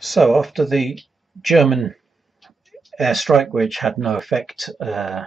So after the German airstrike, which had no effect uh,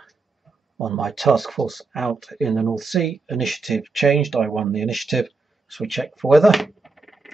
on my task force out in the North Sea, initiative changed. I won the initiative, so we check for weather.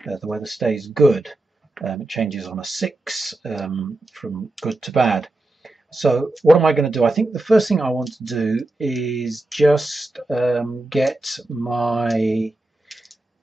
Uh, the weather stays good. Um, it changes on a six um, from good to bad. So what am I going to do? I think the first thing I want to do is just um, get my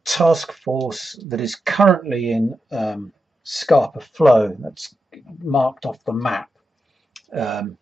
task force that is currently in Scapa Flow that's marked off the map. Um,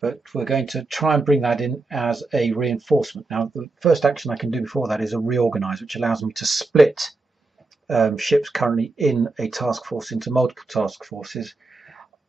but we're going to try and bring that in as a reinforcement. Now the first action I can do before that is a reorganize which allows me to split um, ships currently in a task force into multiple task forces.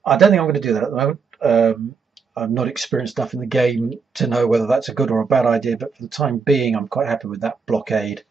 I don't think I'm going to do that at the moment. Um, I'm not experienced enough in the game to know whether that's a good or a bad idea but for the time being I'm quite happy with that blockade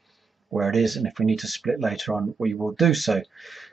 where it is and if we need to split later on we will do so.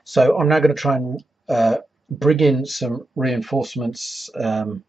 So I'm now going to try and uh, bring in some reinforcements um,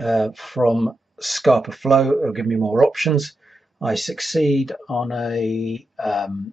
uh, from Scapa Flow, it'll give me more options. I succeed on a um,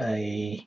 a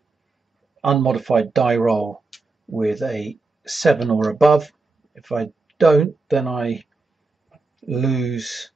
unmodified die roll with a 7 or above. If I don't then I lose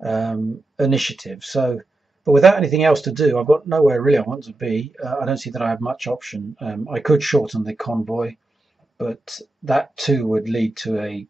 um, initiative. So but without anything else to do, I've got nowhere really I want to be. Uh, I don't see that I have much option. Um, I could shorten the convoy, but that too would lead to a,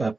a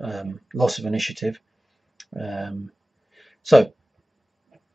um, loss of initiative. Um, so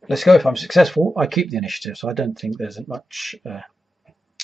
let's go. If I'm successful, I keep the initiative. So I don't think there's much uh,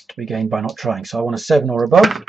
to be gained by not trying. So I want a 7 or above.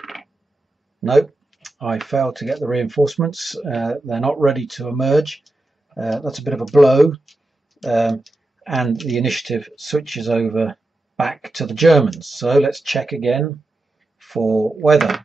Nope. I failed to get the reinforcements. Uh, they're not ready to emerge. Uh, that's a bit of a blow um, and the initiative switches over back to the Germans. So let's check again for weather.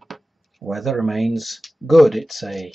Weather remains good. It's a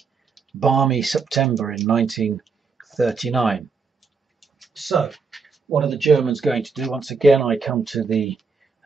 balmy September in 1939. So what are the Germans going to do? Once again I come to the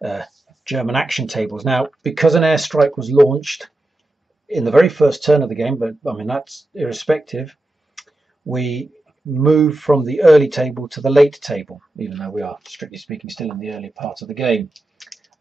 uh, German action tables. Now because an airstrike was launched in the very first turn of the game, but I mean that's irrespective, we move from the early table to the late table, even though we are, strictly speaking, still in the early part of the game.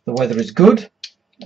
The weather is good,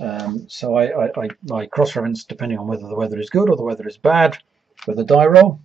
um, so I, I, I, cross-reference depending on whether the weather is good or the weather is bad with a die roll.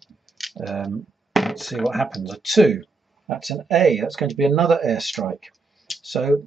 Um, let's see what happens. A 2, that's an A, that's going to be another airstrike. So,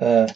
uh,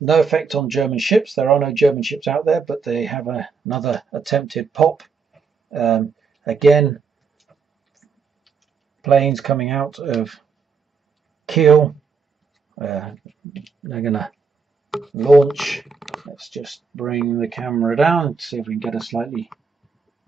no effect on German ships. There are no German ships out there, but they have a, another attempted pop. Um, again, planes coming out of Kiel. Uh, they're going to launch. Let's just bring the camera down see if we can get a slightly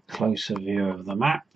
closer view of the map.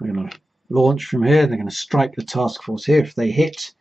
We're going to launch from here. They're going to strike the task force here. If they hit,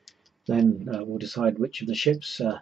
then uh, we'll decide which of the ships uh,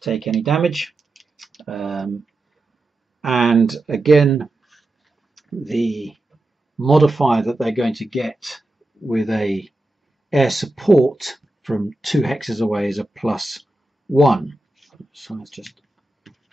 take any damage. Um, and again, the modifier that they're going to get with a air support from two hexes away is a plus one. So let's just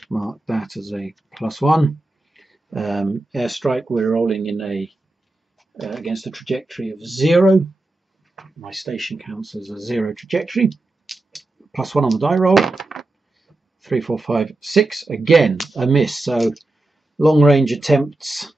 mark that as a plus one. Um, airstrike we're rolling in a uh, against a trajectory of zero. My station counts as a zero trajectory. Plus one on the die roll. Three, four, five, six. Again, a miss. So long range attempts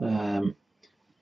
um,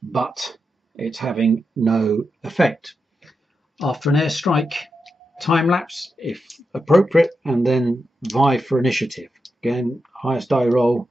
but it's having no effect. After an airstrike, time lapse if appropriate, and then vie for initiative. Again, highest die roll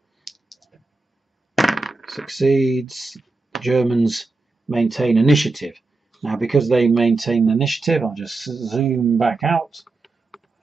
succeeds. Germans maintain initiative. Now, because they maintain initiative, I'll just zoom back out.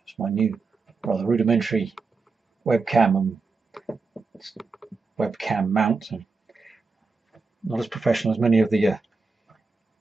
It's my new, rather rudimentary webcam and webcam mount not as professional as many of the uh,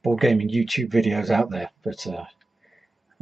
board gaming YouTube videos out there. But uh,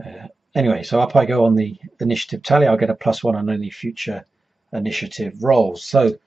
uh, anyway, so up I go on the initiative tally. I'll get a plus one on any future initiative rolls. So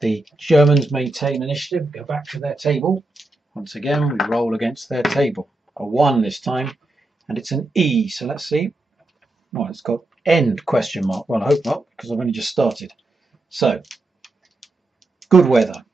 the Germans maintain initiative, go back to their table. Once again, we roll against their table. A one this time, and it's an E. So let's see. Well, it's got end question mark. Well, I hope not, because I've only just started. So, good weather.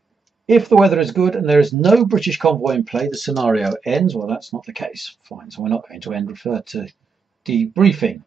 If the weather is good and there is no British convoy in play, the scenario ends. Well, that's not the case. Fine, so we're not going to end. Refer to debriefing.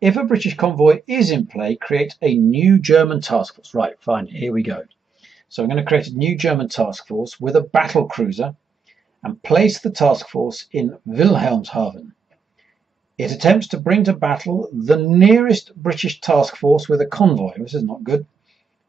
If a British convoy is in play, create a new German task force. Right, fine, here we go. So I'm going to create a new German task force with a battle cruiser and place the task force in Wilhelmshaven. It attempts to bring to battle the nearest British task force with a convoy. This is not good.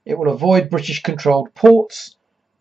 It will avoid British controlled ports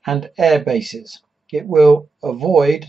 and air bases. It will avoid,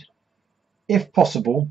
if possible,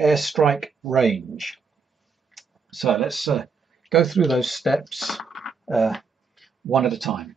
airstrike range. So let's uh, go through those steps uh, one at a time.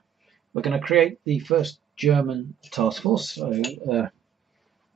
We're going to create the first German task force. So uh,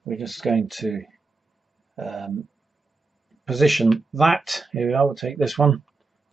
we're just going to um, position that. Here we are, we'll take this one.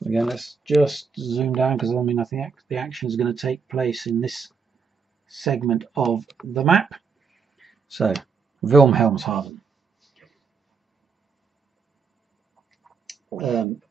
Again, let's just zoom down because I mean I think the action is going to take place in this segment of the map. So, Wilhelmshaven. Um,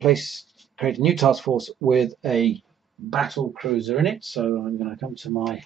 place create a new task force with a battle cruiser in it. So I'm going to come to my.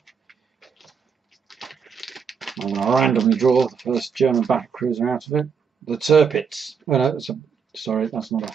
I'm going to randomly draw the first German battle cruiser out of it. The Tirpitz. Well, no, that's a, sorry, that's not a.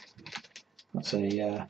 That's a uh,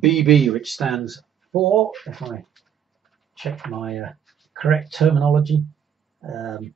BB, which stands for. If I check my uh, correct terminology, um,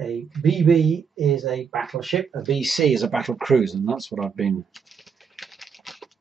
a BB is a battleship, a BC is a battle cruiser, and that's what I've been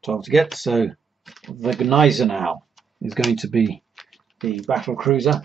told to get. So the Gneisenau is going to be the battle cruiser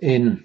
in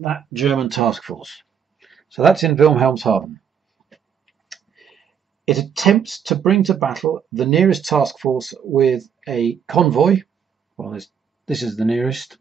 that German task force. So that's in Wilhelmshaven. It attempts to bring to battle the nearest task force with a convoy. Well, this is the nearest.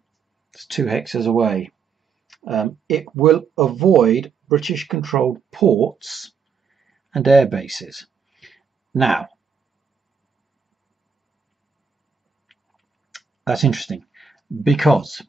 It's two hexes away. Um, it will avoid British-controlled ports and air bases. Now, that's interesting because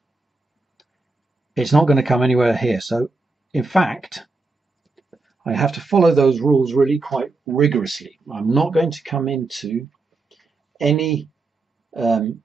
it's not going to come anywhere here. So, in fact, I have to follow those rules really quite rigorously. I'm not going to come into any um,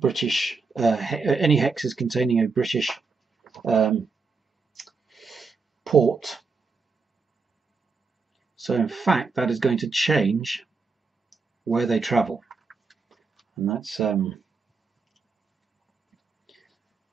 British, uh, he any hexes containing a British um, port so in fact, that is going to change where they travel. And that's um,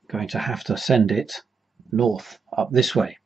going to have to send it north up this way.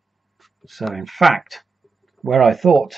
So in fact, where I thought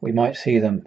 we might see them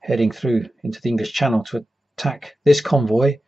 heading through into the English Channel to attack this convoy,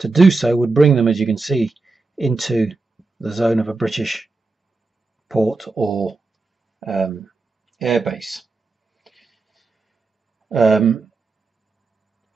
to do so would bring them, as you can see, into the zone of a British port or um, airbase. Um,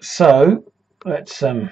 so let's um,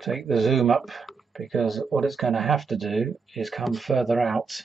take the zoom up because what it's going to have to do is come further out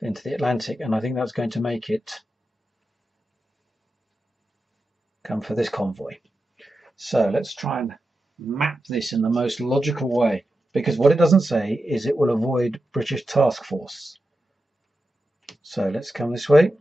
into the Atlantic and I think that's going to make it come for this convoy. So let's try and map this in the most logical way because what it doesn't say is it will avoid British task force. So let's come this way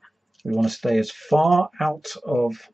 we want to stay as far out of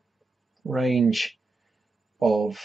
range of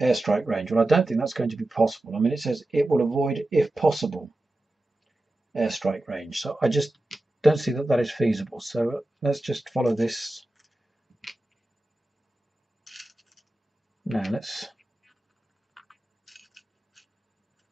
airstrike range. Well, I don't think that's going to be possible. I mean, it says it will avoid, if possible, airstrike range. So I just don't see that that is feasible. So let's just follow this. Now let's.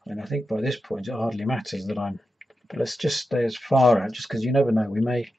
Mean, I think by this point it hardly matters that I'm. But let's just stay as far out, just because you never know. We may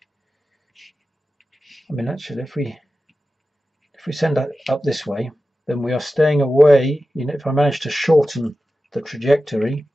I mean, actually, if we if we send that up this way, then we are staying away. You know, if I manage to shorten the trajectory,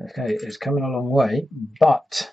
okay, it's coming a long way, but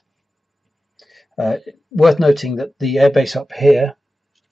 uh, worth noting that the airbase up here,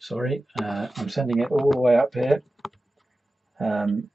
sorry, uh, I'm sending it all the way up here. Um,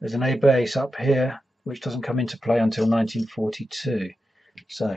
there's an A base up here which doesn't come into play until 1942. So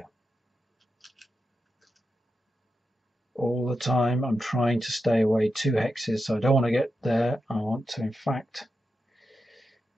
all the time I'm trying to stay away two hexes so I don't want to get there. I want to in fact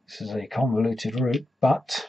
this is a convoluted route but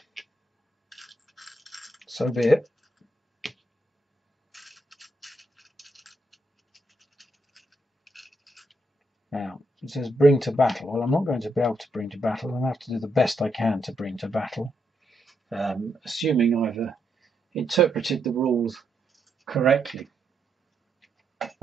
so be it. Now It says bring to battle. Well, I'm not going to be able to bring to battle. I'm going to have to do the best I can to bring to battle, um, assuming I've uh, interpreted the rules correctly.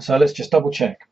So let's just double check.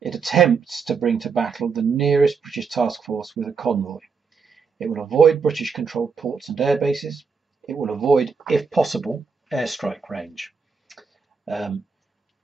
It attempts to bring to battle the nearest British task force with a convoy. It will avoid British controlled ports and air bases. It will avoid, if possible, airstrike range. Um,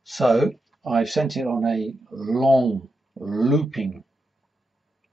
so I've sent it on a long looping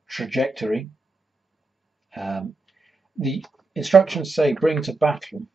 trajectory. Um, the instructions say bring to battle.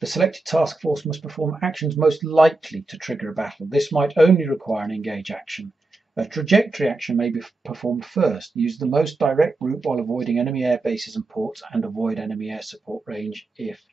The selected task force must perform actions most likely to trigger a battle. This might only require an engage action. A trajectory action may be performed first. Use the most direct route while avoiding enemy air bases and ports and avoid enemy air support range if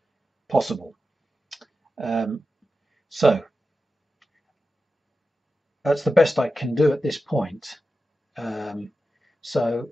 possible. Um, so that's the best I can do at this point. Um, so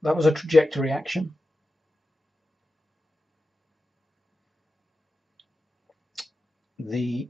that was a trajectory action. The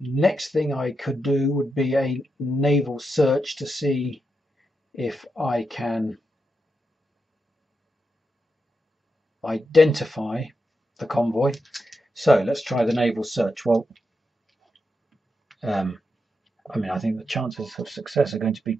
next thing I could do would be a naval search to see if I can identify the convoy. So let's try the naval search. Well, um, I mean, I think the chances of success are going to be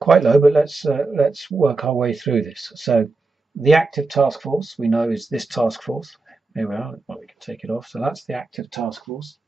quite low, but let's uh, let's work our way through this. So the active task force we know is this task force. Here we are. Well, we can take it off. So that's the active task force.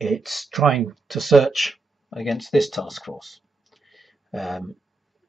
It's trying to search against this task force. Um,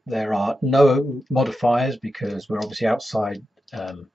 there are no modifiers because we're obviously outside um,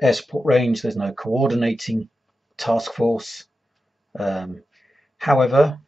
air support range. There's no coordinating task force. Um, however,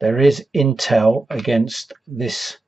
there is intel against this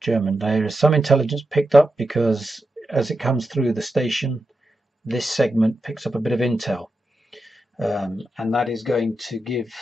German. There is some intelligence picked up because as it comes through the station, this segment picks up a bit of intel. Um, and that is going to give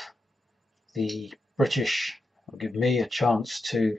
the British, or give me a chance to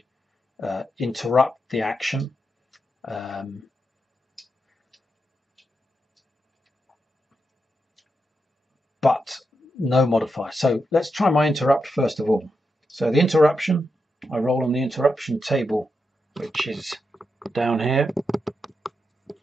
uh, interrupt the action. Um, but no modifier. So let's try my interrupt first of all. So the interruption, I roll on the interruption table, which is down here.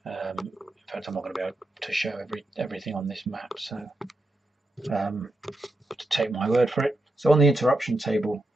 Um, in fact, I'm not going to be able to show every everything on this map, so um, to take my word for it. So on the interruption table,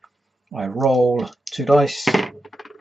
I roll two dice.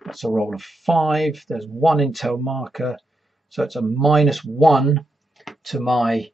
That's a roll of five. There's one intel marker, so it's a minus one to my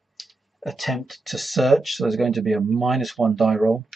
attempt to search. So there's going to be a minus one die roll.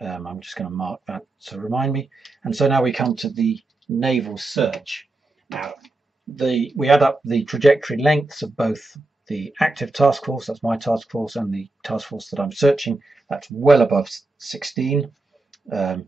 Um, I'm just going to mark that to remind me. And so now we come to the naval search. Now, the we add up the trajectory lengths of both the active task force, that's my task force, and the task force that I'm searching. That's well above 16. Um,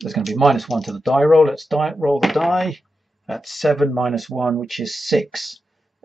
there's going to be minus 1 to the die roll. Let's die, roll the die. That's 7 minus 1, which is 6.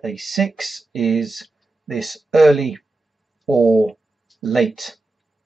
A 6 is this early or late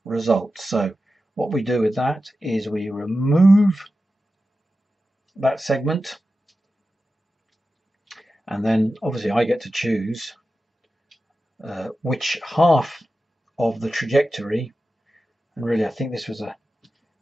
result. So what we do with that is we remove that segment. And then obviously I get to choose uh, which half of the trajectory. And really I think this was a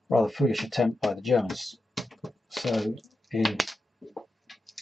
rather foolish attempt by the Germans. So in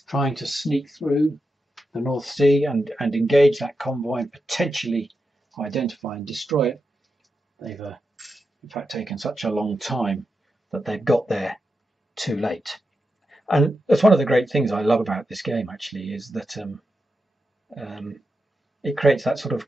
trying to sneak through the North Sea and, and engage that convoy and potentially identify and destroy it. They've uh, in fact taken such a long time that they've got there too late. And that's one of the great things I love about this game actually is that um, um, it creates that sort of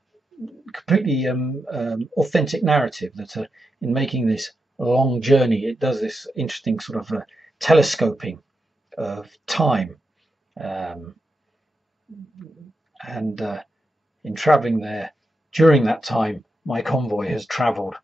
completely um, um authentic narrative that uh, in making this long journey it does this interesting sort of uh, telescoping of time um, and uh, in traveling there during that time, my convoy has travelled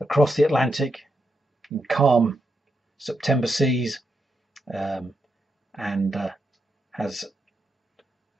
across the Atlantic in calm September seas um, and uh, has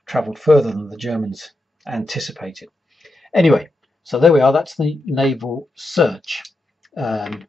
travelled further than the Germans anticipated. Anyway, so there we are. That's the naval search. Um,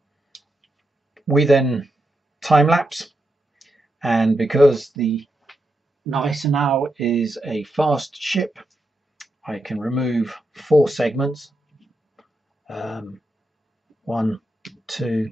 we then time lapse, and because the Gneisenau is a fast ship, I can remove four segments. Um, one, two,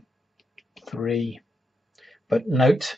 three. But note,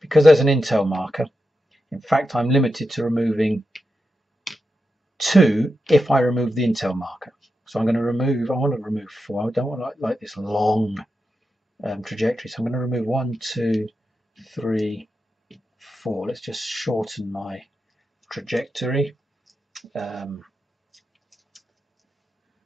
because there's an intel marker, in fact, I'm limited to removing two if I remove the intel marker. So I'm going to remove, I want to remove four. I don't want like, like this long um, trajectory. So I'm going to remove one, two, three, four. Let's just shorten my trajectory. Um,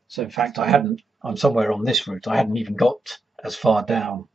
so in fact, I hadn't, I'm somewhere on this route. I hadn't even got as far down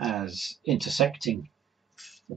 as intersecting,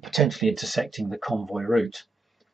potentially intersecting the convoy route.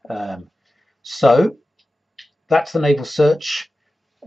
Um, so that's the naval search.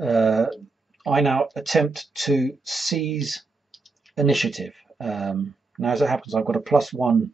Uh, I now attempt to seize initiative. Um, now as it happens I've got a plus one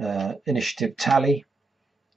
uh, initiative tally.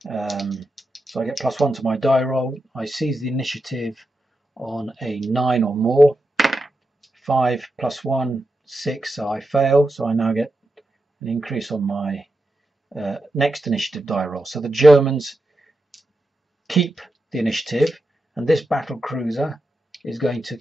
Um, so I get plus one to my die roll. I seize the initiative on a nine or more. Five plus one, six, so I fail. So I now get an increase on my uh, next initiative die roll. So the Germans keep the initiative and this battle cruiser is going to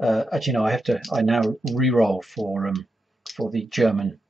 uh, actually no I have to I now re-roll for um, for the German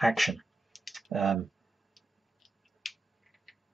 action um,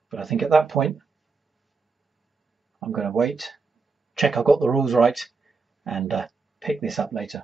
but I think at that point I'm going to wait check I've got the rules right and uh, pick this up later